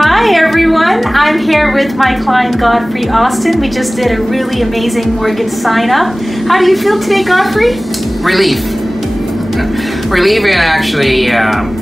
everyone. I'm here with my client Godfrey Austin. We just did a really amazing mortgage sign up. How do you feel today, Godfrey? Relief. Relief and actually um,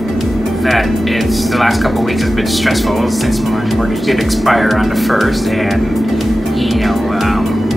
that it's the last couple weeks has been stressful since my mortgage did expire on the first and you know um,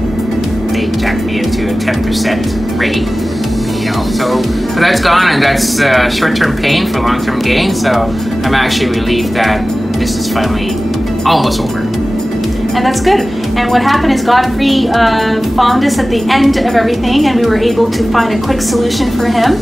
they jacked me into a 10% rate you know so but that's gone and that's uh, short-term pain for long-term gain so I'm actually relieved that this is finally almost over. And that's good. And what happened is Godfrey uh, found us at the end of everything, and we were able to find a quick solution for him.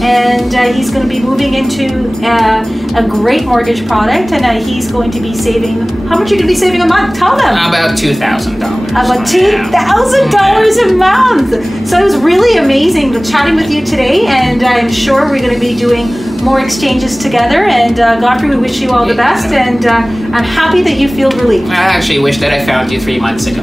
And uh, he's going to be moving into uh, a great mortgage product, and uh, he's going to be saving. How much are you going to be saving a month? Tell them. About two thousand dollars. About two thousand dollars a month. So it was really amazing chatting with you today, and I'm sure we're going to be doing more exchanges together. And uh, Godfrey, we wish you all the best, and uh, I'm happy that you feel relieved. I actually wish that I found you three months ago.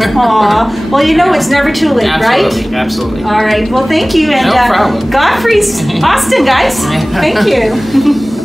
Aw, well, you know it's never too late, absolutely, right? Absolutely. All right. Well, thank you, and no uh, problem. Godfrey's Austin, guys. thank you.